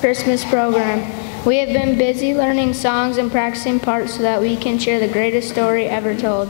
Christmas program. We have been busy learning songs and practicing parts so that we can share the greatest story ever told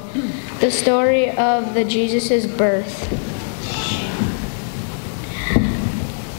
the story of the Jesus' birth.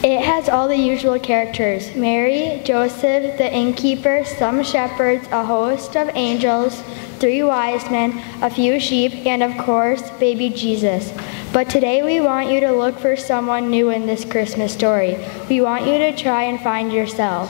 It has all the usual characters Mary, Joseph, the innkeeper, some shepherds, a host of angels, three wise men, a few sheep, and of course, baby Jesus. But today we want you to look for someone new in this Christmas story. We want you to try and find yourself.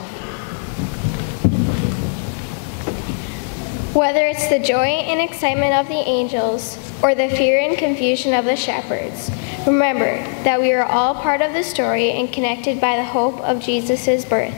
Whether it's the joy and excitement of the angels or the fear and confusion of the shepherds, remember that we are all part of the story and connected by the hope of Jesus' birth.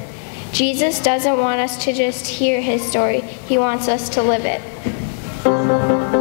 Jesus doesn't want us to just hear his story, he wants us to live it. Come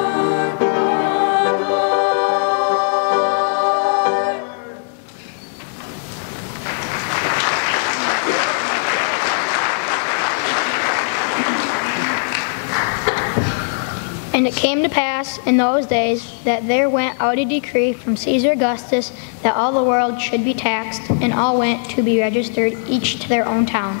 it came to pass in those days that there went out a decree from Caesar Augustus that all the world should be taxed, and all went to be registered, each to their own town.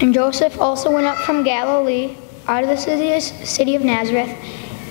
And Joseph also went up from Galilee, out of the city city of Nazareth,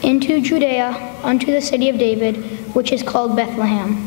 into Judea, unto the city of David, which is called Bethlehem.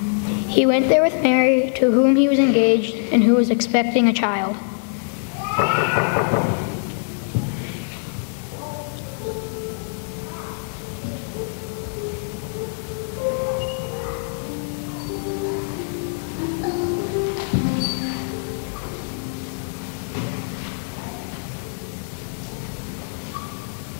He went there with Mary, to whom he was engaged, and who was expecting a child.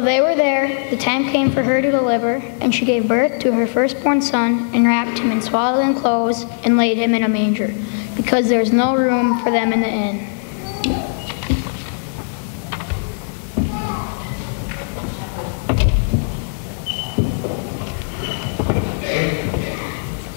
While they were there, the time came for her to deliver, and she gave birth to her firstborn son, and wrapped him in swaddling clothes, and laid him in a manger, because there was no room for them in the inn.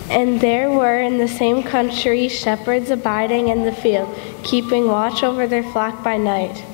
And there were in the same country shepherds abiding in the field, keeping watch over their flock by night.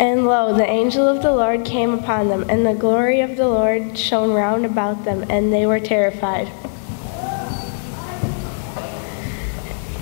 And lo, the angel of the Lord came upon them, and the glory of the Lord shone round about them, and they were terrified.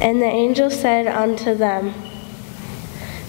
And the angel said unto them,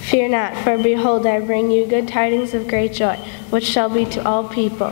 Fear not, for behold, I bring you good tidings of great joy, which shall be to all people.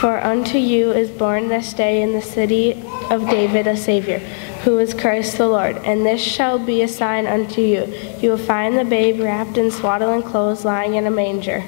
For unto you is born this day in the city of David a Savior, who is Christ the Lord. And this shall be a sign unto you. You will find the babe wrapped in swaddling clothes, lying in a manger.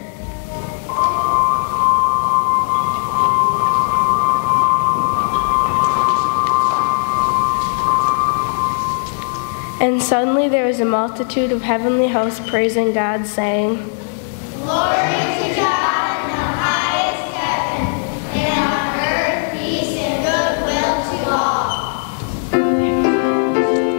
And suddenly there was a multitude of heavenly hosts praising God, saying,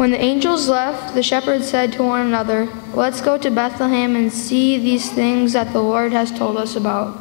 When the angels left, the shepherds said to one another, Let's go to Bethlehem and see these things that the Lord has told us about.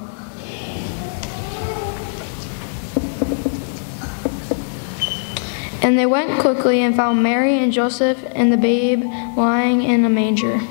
And they went quickly and found Mary and Joseph and the babe lying in a manger.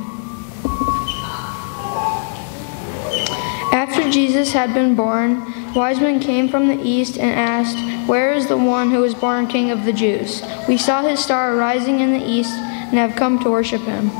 After Jesus had been born, wise men came from the east and asked, Where is the one who was born King of the Jews? We saw his star rising in the east and have come to worship him.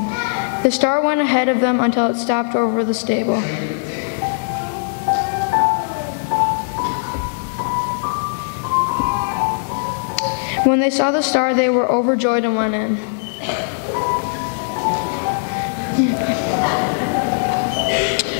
The star went ahead of them until it stopped over the stable. When they saw the star, they were overjoyed and went in.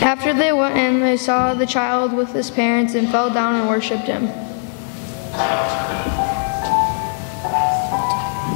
After they went in, they saw the child with his parents and fell down and worshipped him.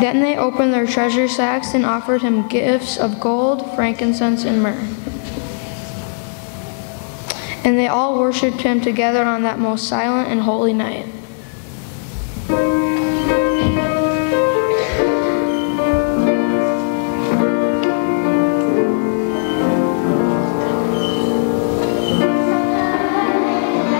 Then they opened their treasure sacks and offered him gifts of gold, frankincense, and myrrh. And they all worshipped him together on that most silent and holy night.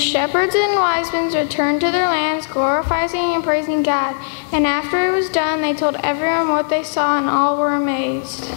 Shepherds and wise men returned to their lands, glorifying and praising God. And after it was done, they told everyone what they saw, and all were amazed.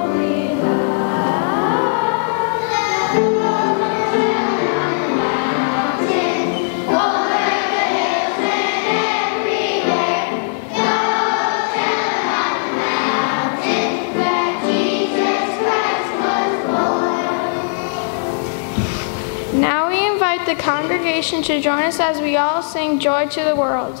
To join us as we all sing Joy to the World.